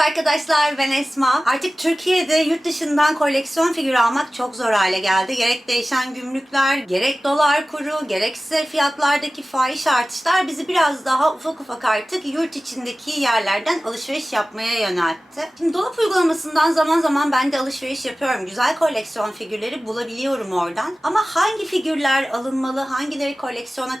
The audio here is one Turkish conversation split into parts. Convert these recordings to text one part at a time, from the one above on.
Merhaba arkadaşlar ben Esma. Artık Türkiye'de yurt dışından koleksiyon figürü almak çok zor hale geldi. Gerek değişen gümrükler, gerek dolar kuru, gerekse fiyatlardaki fahiş artışlar bizi biraz daha ufak ufak artık yurt içindeki yerlerden alışveriş yapmaya yöneltti. Şimdi dolap uygulamasından zaman zaman ben de alışveriş yapıyorum. Güzel koleksiyon figürleri bulabiliyorum oradan. Ama hangi figürler alınmalı, hangileri koleksiyona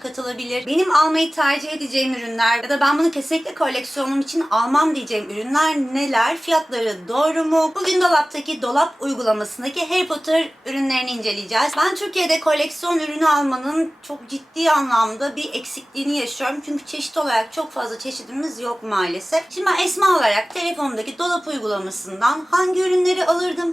katılabilir? Benim almayı tercih edeceğim ürünler ya da ben bunu kesinlikle koleksiyonum için almam diyeceğim ürünler neler? Fiyatları doğru mu? Bugün dolaptaki dolap uygulamasındaki Harry Potter ürünlerini inceleyeceğiz. Ben Türkiye'de koleksiyon ürünü almanın çok ciddi anlamda bir eksikliğini yaşıyorum. Çünkü çeşit olarak çok fazla çeşidimiz yok maalesef. Şimdi ben Esma olarak telefonumdaki dolap uygulamasından hangi ürünleri alırdım,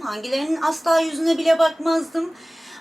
hangilerinin asla yüzüne bile bakmazdım.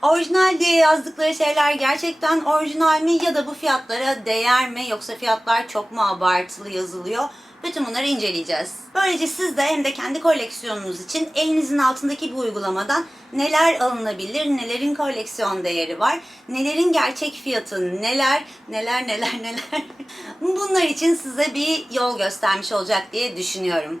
Orijinal diye yazdıkları şeyler gerçekten orijinal mi ya da bu fiyatlara değer mi yoksa fiyatlar çok mu abartılı yazılıyor? Bütün bunları inceleyeceğiz. Böylece siz de hem de kendi koleksiyonunuz için elinizin altındaki bu uygulamadan neler alınabilir, nelerin koleksiyon değeri var, nelerin gerçek fiyatı, neler, neler, neler, neler. Bunlar için size bir yol göstermiş olacak diye düşünüyorum.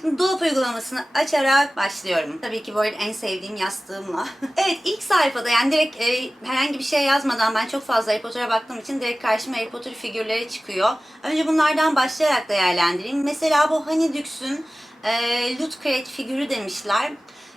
Şimdi dolap uygulamasını açarak başlıyorum. Tabii ki bu arada en sevdiğim yastığımla. evet ilk sayfada yani direkt e, herhangi bir şey yazmadan ben çok fazla Harry Potter'a baktığım için direkt karşıma Harry Potter figürleri çıkıyor. Önce bunlardan başlayarak değerlendireyim. Mesela bu Honeydukes'un e, Loot Crate figürü demişler.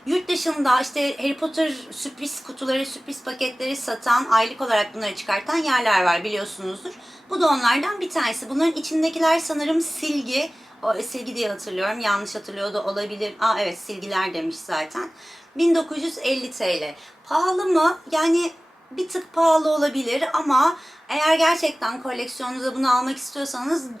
Yurt dışında işte Harry Potter sürpriz kutuları, sürpriz paketleri satan, aylık olarak bunları çıkartan yerler var biliyorsunuzdur. Bu da onlardan bir tanesi. Bunların içindekiler sanırım silgi. O, silgi diye hatırlıyorum. Yanlış hatırlıyor da olabilir. Aa evet silgiler demiş zaten. 1950 TL. Pahalı mı? Yani bir tık pahalı olabilir ama eğer gerçekten koleksiyonunuza bunu almak istiyorsanız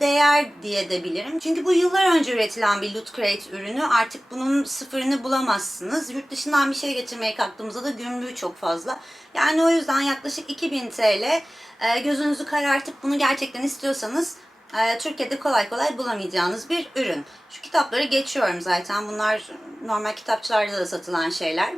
değer diye de bilirim. Çünkü bu yıllar önce üretilen bir Loot Crate ürünü. Artık bunun sıfırını bulamazsınız. Yurt dışından bir şey getirmeye kalktığımızda da gümrüğü çok fazla. Yani o yüzden yaklaşık 2000 TL e, gözünüzü karartıp bunu gerçekten istiyorsanız e, Türkiye'de kolay kolay bulamayacağınız bir ürün. Şu kitapları geçiyorum zaten. Bunlar normal kitapçılarda da satılan şeyler.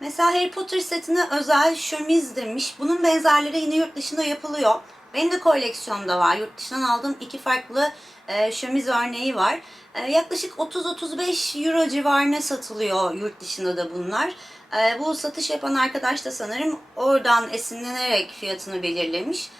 Mesela Harry Potter setine özel şömiz demiş. Bunun benzerleri yine yurt dışında yapılıyor. Benim de koleksiyonda var. Yurt dışından aldığım iki farklı e, şömiz örneği var. E, yaklaşık 30-35 euro civarına satılıyor yurt dışında da bunlar. E, bu satış yapan arkadaş da sanırım oradan esinlenerek fiyatını belirlemiş.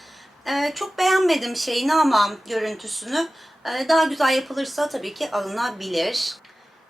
E, çok beğenmedim şeyini ama görüntüsünü. E, daha güzel yapılırsa tabii ki alınabilir.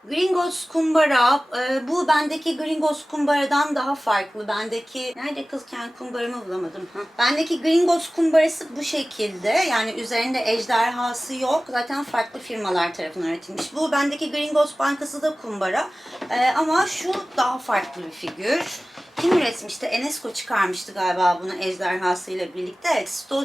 Gringos kumbara, e, bu bendeki Gringos kumbaradan daha farklı. Bendeki, nerede kızken kumbaramı bulamadım. Ha. Bendeki Gringos kumbarası bu şekilde. Yani üzerinde ejderhası yok. Zaten farklı firmalar tarafından üretilmiş. Bu bendeki Gringos bankası da kumbara. E, ama şu daha farklı bir figür. Kim üretmişti? Enesco çıkarmıştı galiba bunu ejderhasıyla birlikte. Evet, stoğu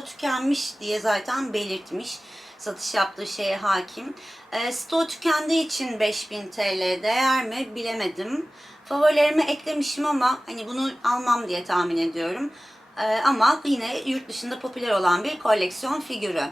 tükenmiş diye zaten belirtmiş satış yaptığı şeye hakim. E, stoğu tükendiği için 5000 TL değer mi bilemedim. Favorilerime eklemişim ama hani bunu almam diye tahmin ediyorum. E, ama yine yurt dışında popüler olan bir koleksiyon figürü.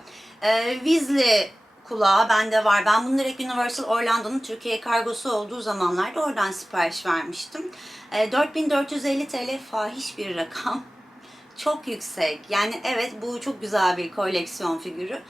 E, Weasley kulağı bende var. Ben bunu direkt Universal Orlando'nun Türkiye kargosu olduğu zamanlarda oradan sipariş vermiştim. E, 4450 TL fahiş bir rakam. Çok yüksek. Yani evet bu çok güzel bir koleksiyon figürü.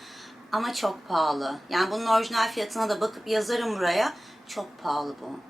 Ama çok pahalı. Yani bunun orijinal fiyatına da bakıp yazarım buraya. Çok pahalı bu.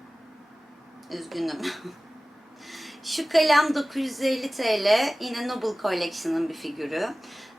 Üzgünüm. Şu kalem 950 TL. Yine Noble Collection'ın bir figürü.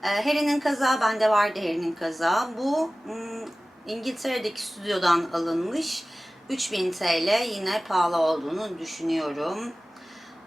Ee, Harry'nin kazağı bende vardı Harry'nin kazağı. Bu hmm, İngiltere'deki stüdyodan alınmış. 3000 TL. Yine pahalı olduğunu düşünüyorum.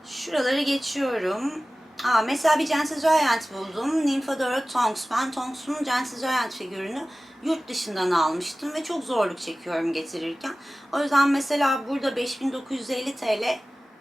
Şuraları geçiyorum. Aa, mesela bir Gentle Giant buldum. Nymphadora Tonks. Ben Tonks'un Gentle Giant figürünü yurt dışından almıştım ve çok zorluk çekiyorum getirirken. O yüzden mesela burada 5950 TL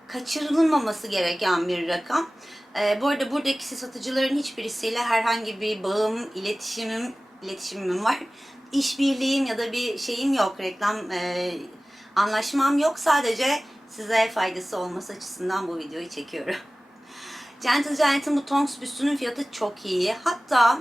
kaçırılmaması gereken bir rakam. Ee, bu arada buradaki satıcıların hiçbirisiyle herhangi bir bağım, iletişimim, iletişimim var. İşbirliğim ya da bir şeyim yok. Reklam e, anlaşmam yok. Sadece size faydası olması açısından bu videoyu çekiyorum. Gentle Giant'ın bu Tonks büstünün fiyatı çok iyi. Hatta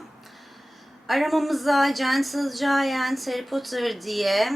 aramamıza Gentle Giant Harry Potter diye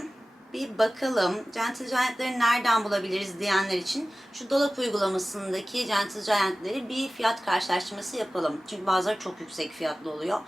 bir bakalım. Gentle Giant'ları nereden bulabiliriz diyenler için şu dolap uygulamasındaki Gentle Giant'leri bir fiyat karşılaştırması yapalım. Çünkü bazıları çok yüksek fiyatlı oluyor.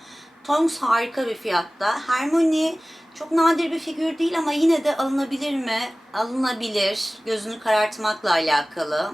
Tongs harika bir fiyatta. Hermione çok nadir bir figür değil ama yine de alınabilir mi? Alınabilir. Gözünü karartmakla alakalı.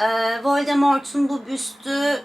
Ee, Voldemort'un bu büstü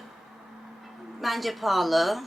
bence pahalı.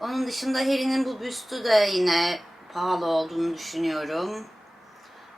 Onun dışında Harry'nin bu büstü de yine pahalı olduğunu düşünüyorum.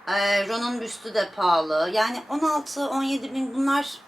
Ee, Ron'un büstü de pahalı. Yani 16-17 bin bunlar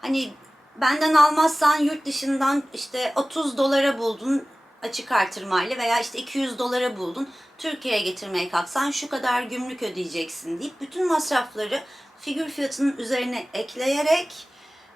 hani benden almazsan yurt dışından işte 30 dolara buldun açık artırmayla veya işte 200 dolara buldun. Türkiye'ye getirmeye kalksan şu kadar gümrük ödeyeceksin deyip bütün masrafları figür fiyatının üzerine ekleyerek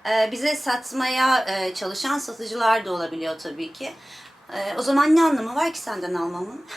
e, bize satmaya e, çalışan satıcılar da olabiliyor tabii ki. E, o zaman ne anlamı var ki senden almamın?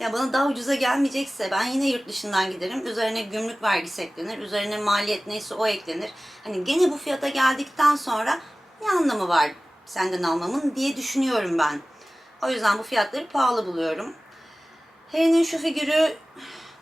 Ya bana daha ucuza gelmeyecekse ben yine yurt dışından giderim. Üzerine gümrük vergisi eklenir. Üzerine maliyet neyse o eklenir. Hani gene bu fiyata geldikten sonra ne anlamı var senden almamın diye düşünüyorum ben. O yüzden bu fiyatları pahalı buluyorum. Harry'nin şu figürü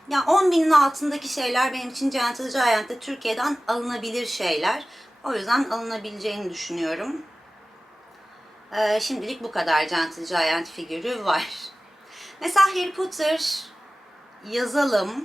ya 10 binin altındaki şeyler benim için Gentle Giant'te Türkiye'den alınabilir şeyler. O yüzden alınabileceğini düşünüyorum. Ee, şimdilik bu kadar Gentle Giant figürü var. Mesela Harry Potter yazalım.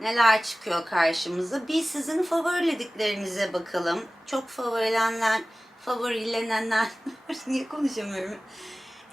Neler çıkıyor karşımıza? Bir sizin favorilediklerinize bakalım. Çok favorilenenler, favorilenenler, niye konuşamıyorum?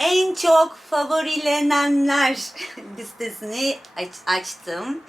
En çok favorilenenler listesini aç- açtım.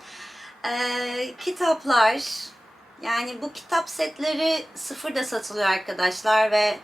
Ee, kitaplar, yani bu kitap setleri sıfırda satılıyor arkadaşlar ve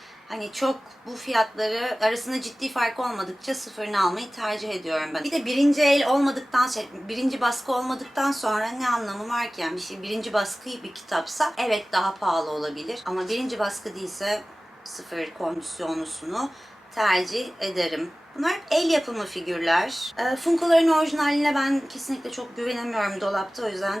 Hani çok bu fiyatları arasında ciddi fark olmadıkça sıfırını almayı tercih ediyorum ben. Bir de birinci el olmadıktan sonra, birinci baskı olmadıktan sonra ne anlamı var ki? Yani bir şey birinci baskı bir kitapsa evet daha pahalı olabilir. Ama birinci baskı değilse sıfır kondisyonlusunu tercih ederim. Bunlar el yapımı figürler. E, Funko'ların orijinaline ben kesinlikle çok güvenemiyorum dolapta o yüzden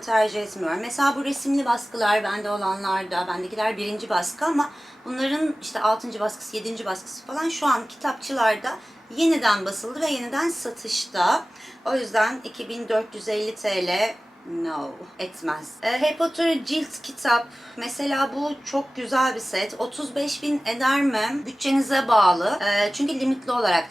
tercih etmiyorum. Mesela bu resimli baskılar bende olanlar da, bendekiler birinci baskı ama bunların işte altıncı baskısı, yedinci baskısı falan şu an kitapçılarda yeniden basıldı ve yeniden satışta. O yüzden 2450 TL No, etmez. Ee, Harry Potter cilt kitap. Mesela bu çok güzel bir set. 35 bin eder mi? Bütçenize bağlı. Ee, çünkü limitli olarak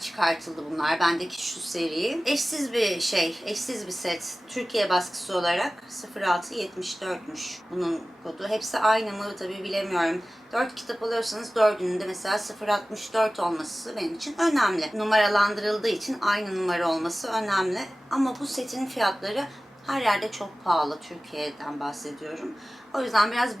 çıkartıldı bunlar. Bendeki şu seri. Eşsiz bir şey, eşsiz bir set. Türkiye baskısı olarak 0674'müş bunun kodu. Hepsi aynı mı tabii bilemiyorum. 4 kitap alıyorsanız dördünün de mesela 064 olması benim için önemli. Numaralandırıldığı için aynı numara olması önemli. Ama bu setin fiyatları her yerde çok pahalı. Türkiye'den bahsediyorum. O yüzden biraz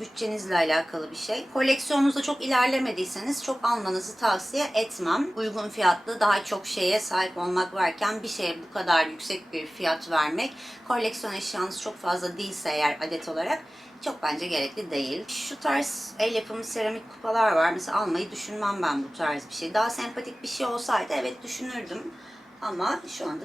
bütçenizle alakalı bir şey. Koleksiyonunuzda çok ilerlemediyseniz çok almanızı tavsiye etmem. Uygun fiyatlı daha çok şeye sahip olmak varken bir şeye bu kadar yüksek bir fiyat vermek koleksiyon eşyanız çok fazla değilse eğer adet olarak çok bence gerekli değil. Şu tarz el yapımı seramik kupalar var. Mesela almayı düşünmem ben bu tarz bir şey. Daha sempatik bir şey olsaydı evet düşünürdüm. Ama şu anda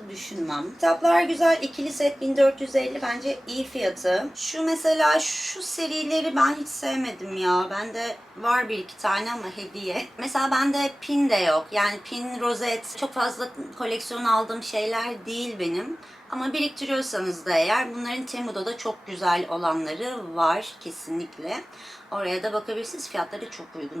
düşünmem. Kitaplar güzel. ikili set 1450 bence iyi fiyatı. Şu mesela şu serileri ben hiç sevmedim ya. Bende var bir iki tane ama hediye. Mesela bende pin de yok. Yani pin, rozet çok fazla koleksiyon aldığım şeyler değil benim. Ama biriktiriyorsanız da eğer bunların Temu'da da çok güzel olanları var kesinlikle. Oraya da bakabilirsiniz. Fiyatları çok uygun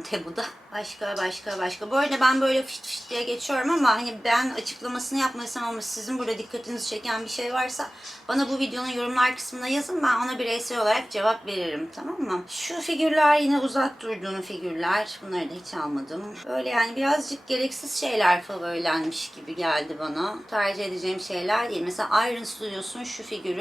Temu'da. Başka başka başka. Bu arada ben böyle fışt fışt diye geçiyorum ama hani ben açıklamasını yapmaysam ama sizin burada dikkatinizi çeken bir şey varsa bana bu videonun yorumlar kısmına yazın. Ben ona bireysel olarak cevap veririm. Tamam mı? Şu figürler yine uzak durduğum figürler. Bunları da hiç almadım. Böyle yani birazcık gereksiz şeyler favorilenmiş gibi geldi bana. Tercih edeceğim şeyler değil. Mesela Iron Studios'un şu figürü.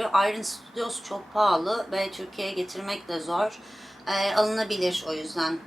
Iron Studios çok pahalı ve Türkiye'ye getirmek de zor. Ee, alınabilir o yüzden.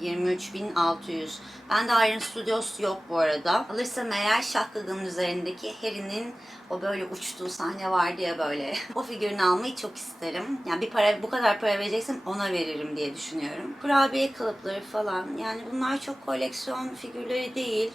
23.600. Ben de Iron Studios yok bu arada. Alırsam eğer Şahkaga'nın üzerindeki Harry'nin o böyle uçtuğu sahne vardı ya böyle. o figürünü almayı çok isterim. Yani bir para bu kadar para vereceksem ona veririm diye düşünüyorum. Kurabiye kalıpları falan. Yani bunlar çok koleksiyon figürleri değil.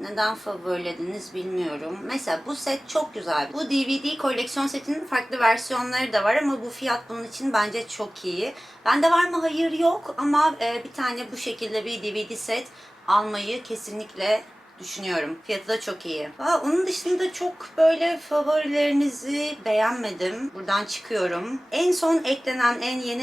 Neden favorilediniz bilmiyorum. Mesela bu set çok güzel. Bu DVD koleksiyon setinin farklı versiyonları da var ama bu fiyat bunun için bence çok iyi. Bende var mı? Hayır yok ama e, bir tane bu şekilde bir DVD set almayı kesinlikle düşünüyorum. Fiyatı da çok iyi. Aa, onun dışında çok böyle favorilerinizi beğenmedim. Buradan çıkıyorum. En son eklenen, en yeni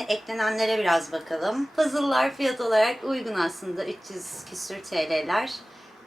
eklenenlere biraz bakalım. Puzzle'lar fiyat olarak uygun aslında. 300 küsür TL'ler.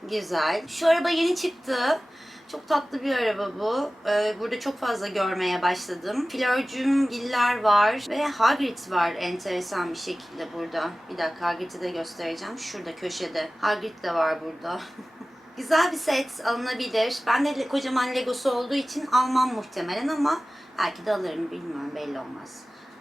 Güzel. Şu araba yeni çıktı. Çok tatlı bir araba bu. Ee, burada çok fazla görmeye başladım. Flörcüm giller var ve Hagrid var enteresan bir şekilde burada. Bir dakika Hagrid'i de göstereceğim. Şurada köşede. Hagrid de var burada. Güzel bir set alınabilir. Ben de kocaman Legosu olduğu için almam muhtemelen ama belki de alırım bilmiyorum belli olmaz.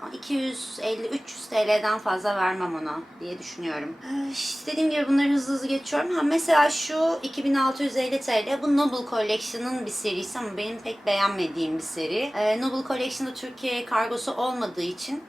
250-300 TL'den fazla vermem ona diye düşünüyorum. Ee, işte dediğim gibi bunları hızlı hızlı geçiyorum. Ha, mesela şu 2650 TL bu Noble Collection'ın bir serisi ama benim pek beğenmediğim bir seri. Ee, Noble Collection'da Türkiye kargosu olmadığı için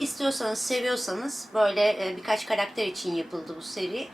istiyorsanız, seviyorsanız böyle e, birkaç karakter için yapıldı bu seri.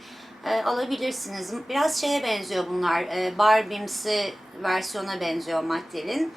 E, alabilirsiniz. Biraz şeye benziyor bunlar. E, Barbie'msi versiyona benziyor Mattel'in.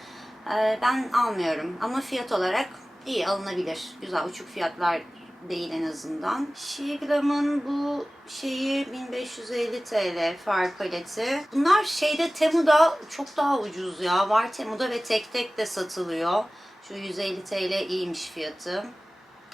E, ben almıyorum ama fiyat olarak iyi alınabilir. Güzel uçuk fiyatlar değil en azından. Shiglam'ın bu şeyi 1550 TL far paleti. Bunlar şeyde Temu'da çok daha ucuz ya. Var Temu'da ve tek tek de satılıyor. Şu 150 TL iyiymiş fiyatı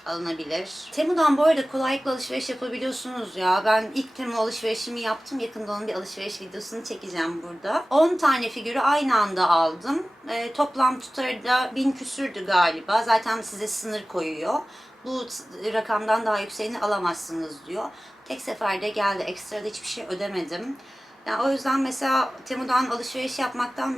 alınabilir. Temu'dan bu arada kolaylıkla alışveriş yapabiliyorsunuz ya. Ben ilk Temu alışverişimi yaptım. Yakında onun bir alışveriş videosunu çekeceğim burada. 10 tane figürü aynı anda aldım. E, toplam tutarı da 1000 küsürdü galiba. Zaten size sınır koyuyor. Bu rakamdan daha yükseğini alamazsınız diyor. Tek seferde geldi. Ekstra da hiçbir şey ödemedim. Yani o yüzden mesela Temu'dan alışveriş yapmaktan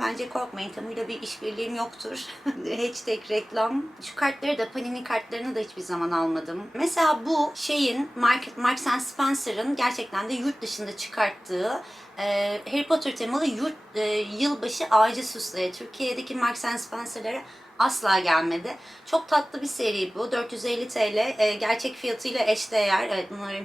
bence korkmayın. Temu'yla bir işbirliğim yoktur. Hashtag reklam. Şu kartları da Panini kartlarını da hiçbir zaman almadım. Mesela bu şeyin Mark, Marks Spencer'ın gerçekten de yurt dışında çıkarttığı e, Harry Potter temalı yurt e, yılbaşı ağacı süsleri. Türkiye'deki Marks Spencer'lara asla gelmedi. Çok tatlı bir seri bu. 450 TL. E, gerçek fiyatıyla eşdeğer. Evet bunların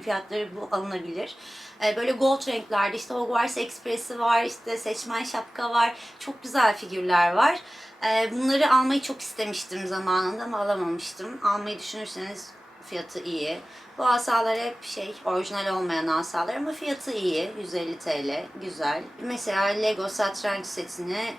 fiyatları bu alınabilir. E, böyle gold renklerde işte Hogwarts Express'i var, işte seçmen şapka var. Çok güzel figürler var. E, bunları almayı çok istemiştim zamanında ama alamamıştım. Almayı düşünürseniz fiyatı iyi. Bu asalar hep şey orijinal olmayan asalar ama fiyatı iyi. 150 TL. Güzel. Mesela Lego satranç setini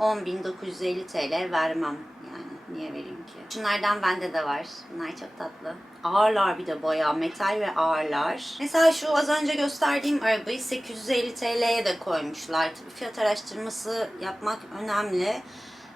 10.950 TL vermem yani niye vereyim ki? Şunlardan bende de var. Bunlar çok tatlı. Ağırlar bir de bayağı metal ve ağırlar. Mesela şu az önce gösterdiğim arabayı 850 TL'ye de koymuşlar. Tabii fiyat araştırması yapmak önemli.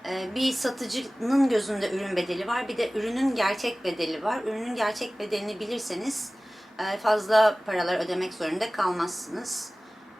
Ee, Bir satıcının gözünde ürün bedeli var. Bir de ürünün gerçek bedeli var. Ürünün gerçek bedelini bilirseniz e, fazla paralar ödemek zorunda kalmazsınız.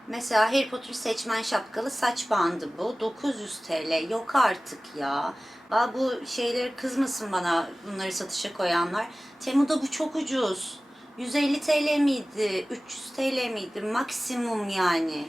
Mesela Harry Potter seçmen şapkalı saç bandı bu. 900 TL. Yok artık ya. Aa, bu şeyleri kızmasın bana bunları satışa koyanlar. Temu'da bu çok ucuz. 150 TL miydi? 300 TL miydi? Maksimum yani.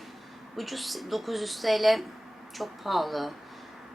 Ucuz 900 TL çok pahalı.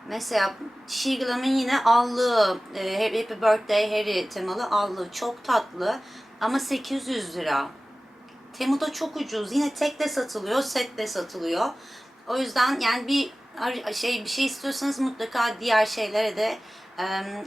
Mesela Shiglam'ın yine allığı, e, Happy Birthday Harry temalı allığı çok tatlı ama 800 lira. Temu'da çok ucuz. Yine tek de satılıyor, set de satılıyor. O yüzden yani bir şey bir şey istiyorsanız mutlaka diğer şeylere de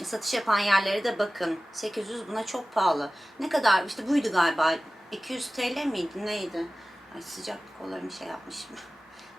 satış yapan yerlere de bakın. 800 buna çok pahalı. Ne kadar? İşte buydu galiba. 200 TL miydi? Neydi? Ay sıcaklık kollarım şey yapmışım.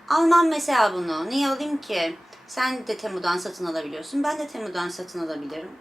Almam mesela bunu. Niye alayım ki? Sen de Temu'dan satın alabiliyorsun. Ben de Temu'dan satın alabilirim.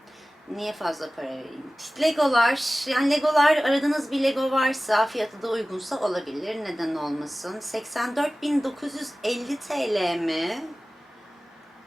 Niye fazla para vereyim? Legolar, yani Legolar aradığınız bir Lego varsa fiyatı da uygunsa olabilir. Neden olmasın? 84.950 TL mi?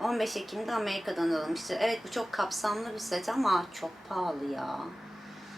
15 Ekim'de Amerika'dan alınmıştır. Evet bu çok kapsamlı bir set ama çok pahalı ya.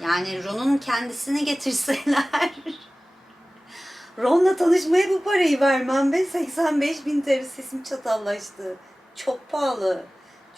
Yani Ron'un kendisini getirseler. Ron'la tanışmaya bu parayı vermem ve 85 bin TL sesim çatallaştı. Çok pahalı.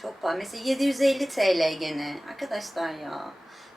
Çok pahalı. Mesela 750 TL gene. Arkadaşlar ya.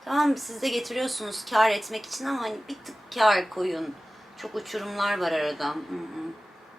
Tamam siz de getiriyorsunuz kar etmek için ama hani bir tık kar koyun. Çok uçurumlar var arada. Hı hı.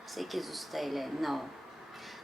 800 TL no.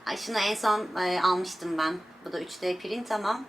Ay şunu en son e, almıştım ben. Bu da 3D print ama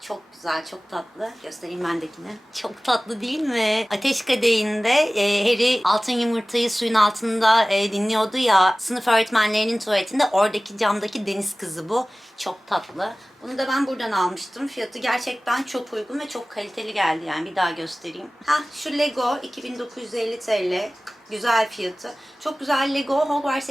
çok güzel, çok tatlı. Göstereyim bendekini. Çok tatlı değil mi? Ateş Kadehi'nde e, Harry altın yumurtayı suyun altında e, dinliyordu ya. Sınıf öğretmenlerinin tuvaletinde oradaki camdaki deniz kızı bu. Çok tatlı. Bunu da ben buradan almıştım. Fiyatı gerçekten çok uygun ve çok kaliteli geldi yani. Bir daha göstereyim. Ha şu Lego 2950 TL. Güzel fiyatı. Çok güzel Lego Hogwarts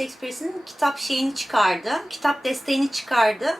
Express'in kitap şeyini çıkardı. Kitap desteğini çıkardı.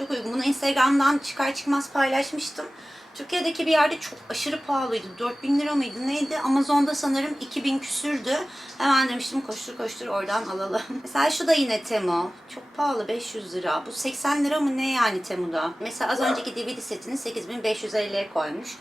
Çok uygun. Bunu Instagram'dan çıkar çıkmaz paylaşmıştım. Türkiye'deki bir yerde çok aşırı pahalıydı. 4000 lira mıydı neydi? Amazon'da sanırım 2000 küsürdü. Hemen demiştim koştur koştur oradan alalım. Mesela şu da yine Temu. Çok pahalı 500 lira. Bu 80 lira mı ne yani Temu'da? Mesela az önceki DVD setini 8550'ye koymuş.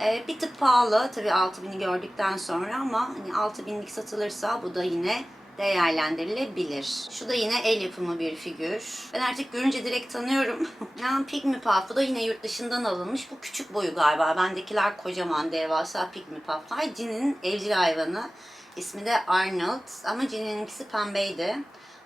Ee, bir tık pahalı tabii 6000'i gördükten sonra ama hani 6000'lik satılırsa bu da yine değerlendirilebilir. Şu da yine el yapımı bir figür. Ben artık görünce direkt tanıyorum. yani Pygmy Puff. Bu da yine yurt dışından alınmış. Bu küçük boyu galiba. Bendekiler kocaman devasa Pygmy Puff'lar. Cin'in evcil hayvanı. İsmi de Arnold. Ama Cin'inkisi pembeydi.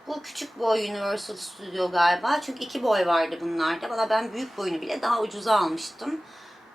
Bu küçük boy Universal Studio galiba. Çünkü iki boy vardı bunlarda. Valla ben büyük boyunu bile daha ucuza almıştım.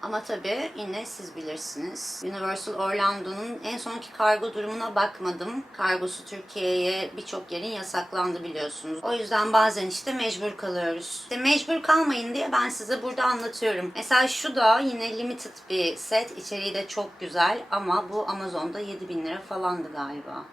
Ama tabii yine siz bilirsiniz. Universal Orlando'nun en sonki kargo durumuna bakmadım. Kargosu Türkiye'ye birçok yerin yasaklandı biliyorsunuz. O yüzden bazen işte mecbur kalıyoruz. İşte mecbur kalmayın diye ben size burada anlatıyorum. Mesela şu da yine limited bir set. İçeriği de çok güzel ama bu Amazon'da 7000 lira falandı galiba.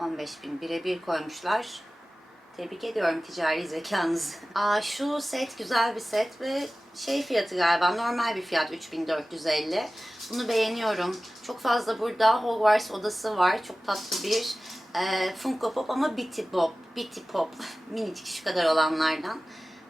15 bin birebir koymuşlar. Tebrik ediyorum ticari zekanızı. Aa, şu set güzel bir set ve şey fiyatı galiba normal bir fiyat 3450. Bunu beğeniyorum. Çok fazla burada Hogwarts odası var. Çok tatlı bir e, Funko Pop ama Bitty Pop. Bitty Pop. Minicik şu kadar olanlardan.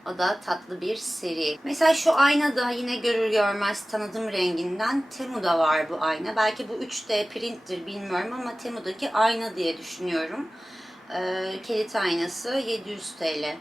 O da tatlı bir seri. Mesela şu ayna da yine görür görmez tanıdığım renginden. Temu'da var bu ayna. Belki bu 3D printtir bilmiyorum ama Temu'daki ayna diye düşünüyorum. Ee, kilit aynası 700 TL.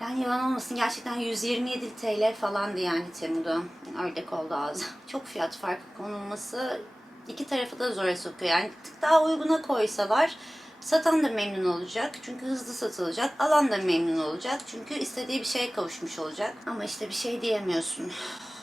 Yani yalan olmasın gerçekten 127 TL falandı yani Temu'da. Ördek oldu ağzı. Çok fiyat farkı konulması iki tarafı da zora sokuyor. Yani tık daha uyguna koysalar satan da memnun olacak. Çünkü hızlı satılacak. Alan da memnun olacak. Çünkü istediği bir şeye kavuşmuş olacak. Ama işte bir şey diyemiyorsun.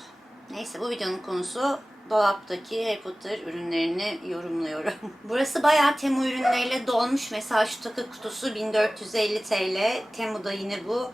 Neyse bu videonun konusu dolaptaki Harry Potter ürünlerini yorumluyorum. Burası bayağı Temu ürünleriyle dolmuş. Mesela şu takı kutusu 1450 TL. Temu'da yine bu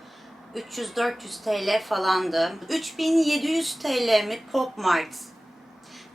300-400 TL falandı. 3700 TL mi Pop Mart?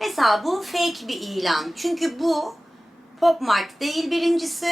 Mesela bu fake bir ilan. Çünkü bu Pop Mart değil birincisi.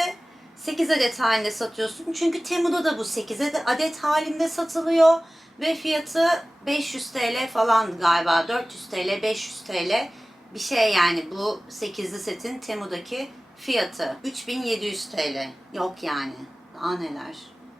8 adet halinde satıyorsun. Çünkü Temu'da da bu 8 adet halinde satılıyor. Ve fiyatı 500 TL falan galiba. 400 TL, 500 TL bir şey yani bu 8'li setin Temu'daki fiyatı. 3700 TL. Yok yani. Daha neler.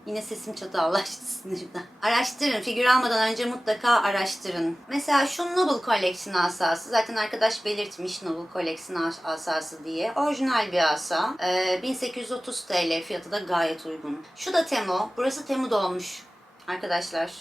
Yine sesim çatallaştı sinirden. Araştırın. Figür almadan önce mutlaka araştırın. Mesela şu Noble Collection asası. Zaten arkadaş belirtmiş Noble Collection asası diye. Orijinal bir asa. Ee, 1830 TL fiyatı da gayet uygun. Şu da Temu. Burası Temu'da olmuş. Arkadaşlar.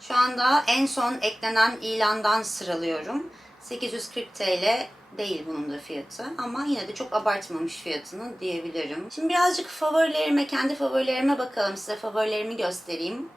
Şu anda en son eklenen ilandan sıralıyorum. 840 TL değil bunun da fiyatı ama yine de çok abartmamış fiyatını diyebilirim. Şimdi birazcık favorilerime, kendi favorilerime bakalım. Size favorilerimi göstereyim.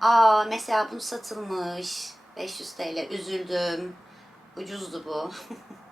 Aa mesela bunu satılmış. 500 TL. Üzüldüm. Ucuzdu bu.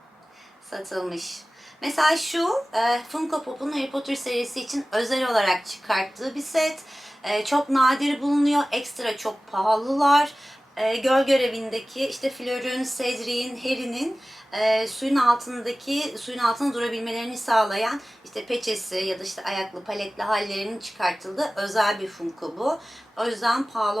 Satılmış. Mesela şu e, Funko Pop'un Harry Potter serisi için özel olarak çıkarttığı bir set. E, çok nadir bulunuyor. Ekstra çok pahalılar. E, göl görevindeki işte Fleur'ün, Cedric'in, Harry'nin e, suyun altındaki suyun altında durabilmelerini sağlayan işte peçesi ya da işte ayaklı paletli hallerinin çıkartıldığı özel bir Funko bu. O yüzden pahalı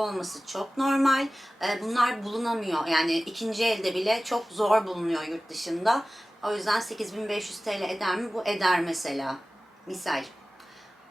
olması çok normal. E, bunlar bulunamıyor. Yani ikinci elde bile çok zor bulunuyor yurt dışında. O yüzden 8500 TL eder mi? Bu eder mesela. Misal.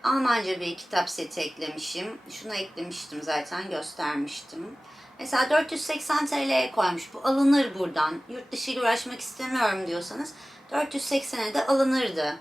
Almanca bir kitap seti eklemişim. Şunu eklemiştim zaten göstermiştim. Mesela 480 TL'ye koymuş. Bu alınır buradan. Yurt dışı ile uğraşmak istemiyorum diyorsanız 480'e de alınırdı.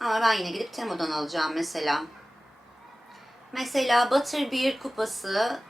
Ama ben yine gidip Temu'dan alacağım mesela. Mesela Butterbeer kupası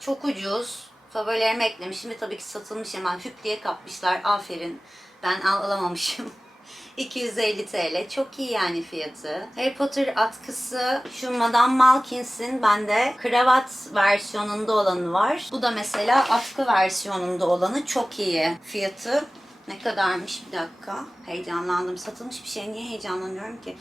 çok ucuz. Favorilerime eklemişim ve tabii ki satılmış hemen hüp diye kapmışlar. Aferin. Ben al alamamışım. 250 TL. Çok iyi yani fiyatı. Harry Potter atkısı şu Madame Malkins'in bende kravat versiyonunda olanı var. Bu da mesela atkı versiyonunda olanı çok iyi. Fiyatı ne kadarmış bir dakika. Heyecanlandım. Satılmış bir şey niye heyecanlanıyorum ki?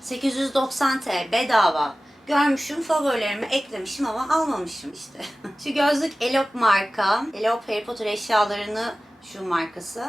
890 TL bedava. Görmüşüm favorilerime eklemişim ama almamışım işte. Şu gözlük Elop marka. Elop Harry Potter eşyalarını şu markası.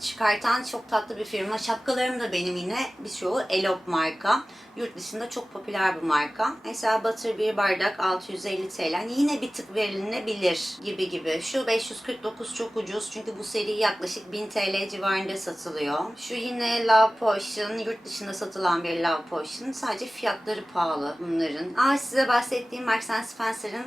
Çıkartan çok tatlı bir firma. Şapkalarım da benim yine birçoğu Elop marka. Yurt dışında çok popüler bir marka. Mesela Butter bir bardak 650 TL. Yine bir tık verilebilir gibi gibi. Şu 549 çok ucuz çünkü bu seri yaklaşık 1000 TL civarında satılıyor. Şu yine Love Potion yurt dışında satılan bir Love Potion. Sadece fiyatları pahalı bunların. Aa size bahsettiğim Marks Spencer'ın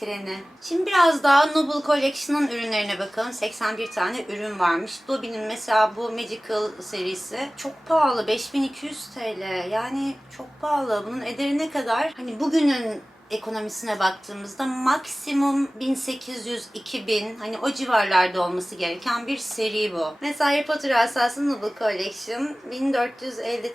treni. Şimdi biraz daha Noble Collection'ın ürünlerine bakalım. 81 tane ürün varmış. Dobby'nin mesela bu Magical serisi çok pahalı. 5200 TL. Yani çok pahalı. Bunun ederi ne kadar? Hani bugünün ekonomisine baktığımızda maksimum 1800-2000 hani o civarlarda olması gereken bir seri bu. Mesela Harry Potter asası Noble Collection 1450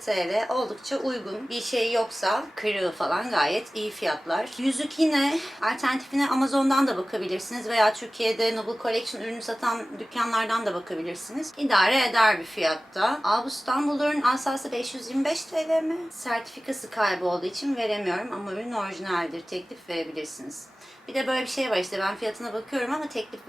TL oldukça uygun. Bir şey yoksa kırığı falan gayet iyi fiyatlar. Yüzük yine alternatifine Amazon'dan da bakabilirsiniz veya Türkiye'de Noble Collection ürünü satan dükkanlardan da bakabilirsiniz. İdare eder bir fiyatta. Albus Dumbledore'un asası 525 TL mi? Sertifikası kaybolduğu için veremiyorum ama ürün orijinaldir. Teklif verebilirsiniz. Bir de böyle bir şey var işte ben fiyatına bakıyorum ama teklif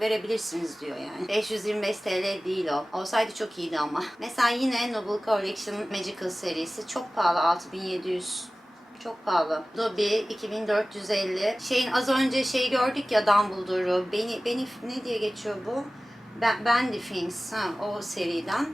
verebilirsiniz diyor yani. 525 TL değil o. Olsaydı çok iyiydi ama. Mesela yine Noble Collection Magical serisi çok pahalı 6700 çok pahalı. Dobby 2450. Şeyin az önce şey gördük ya Dumbledore'u. Beni, beni ne diye geçiyor bu? Ben, Bendy Things. Ha, o seriden.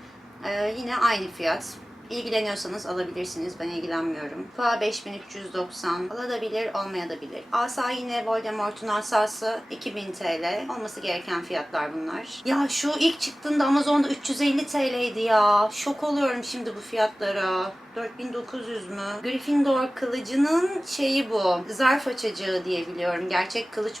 Ee, yine aynı fiyat. İlgileniyorsanız alabilirsiniz. Ben ilgilenmiyorum. Fa 5390. Alabilir, olmayabilir. Asa yine Voldemort'un asası 2000 TL. Olması gereken fiyatlar bunlar. Ya şu ilk çıktığında Amazon'da 350 TL'ydi ya. Şok oluyorum şimdi bu fiyatlara. 4900 mü? Gryffindor kılıcının şeyi bu. Zarf açacağı diye biliyorum. Gerçek kılıç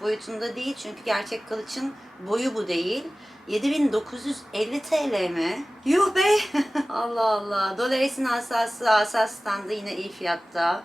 boyutunda değil. Çünkü gerçek kılıçın boyu bu değil. 7950 TL mi? Yuh be! Allah Allah. Dolares'in asası asas standı yine iyi fiyatta.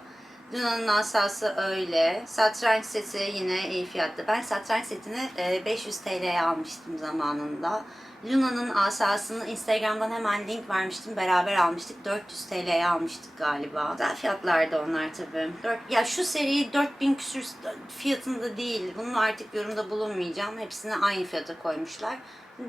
Luna'nın asası öyle. Satranç seti yine iyi fiyatta. Ben satranç setini e, 500 TL'ye almıştım zamanında. Luna'nın asasını Instagram'dan hemen link vermiştim. Beraber almıştık. 400 TL'ye almıştık galiba. Güzel fiyatlardı onlar tabii. Dört- ya şu seri 4000 küsür fiyatında değil. Bunu artık yorumda bulunmayacağım. Hepsini aynı fiyata koymuşlar.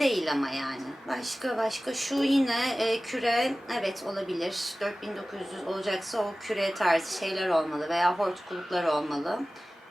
Değil ama yani. Başka başka şu yine e, küre evet olabilir. 4900 olacaksa o küre tarzı şeyler olmalı veya hortkuluklar olmalı.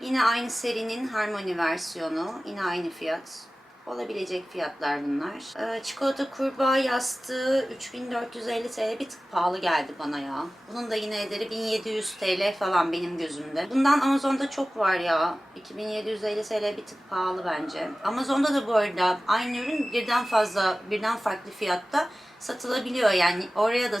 Yine aynı serinin harmoni versiyonu. Yine aynı fiyat. Olabilecek fiyatlar bunlar. Ee, çikolata kurbağa yastığı 3450 TL bir tık pahalı geldi bana ya. Bunun da yine ederi 1700 TL falan benim gözümde. Bundan Amazon'da çok var ya. 2750 TL bir tık pahalı bence. Amazon'da da bu arada aynı ürün birden fazla, birden farklı fiyatta satılabiliyor. Yani oraya da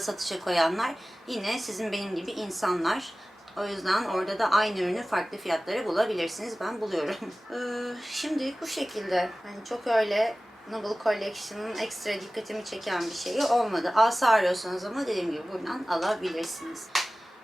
satışa koyanlar yine sizin benim gibi insanlar. O yüzden orada da aynı ürünü farklı fiyatlara bulabilirsiniz. Ben buluyorum. Ee, şimdi bu şekilde. Hani çok öyle Noble Collection'ın ekstra dikkatimi çeken bir şeyi olmadı. Asa arıyorsanız ama dediğim gibi buradan alabilirsiniz.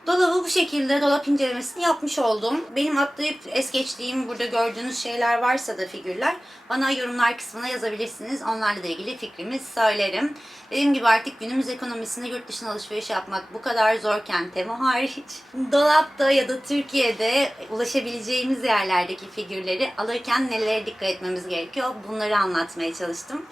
Dolabı bu şekilde dolap incelemesini yapmış oldum. Benim atlayıp es geçtiğim burada gördüğünüz şeyler varsa da figürler bana yorumlar kısmına yazabilirsiniz. Onlarla da ilgili fikrimi söylerim. Dediğim gibi artık günümüz ekonomisinde yurt dışına alışveriş yapmak bu kadar zorken Temo hariç dolapta ya da Türkiye'de ulaşabileceğimiz yerlerdeki figürleri alırken nelere dikkat etmemiz gerekiyor bunları anlatmaya çalıştım.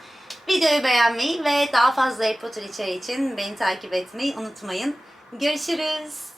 Videoyu beğenmeyi ve daha fazla Harry Potter içeriği için beni takip etmeyi unutmayın. Görüşürüz.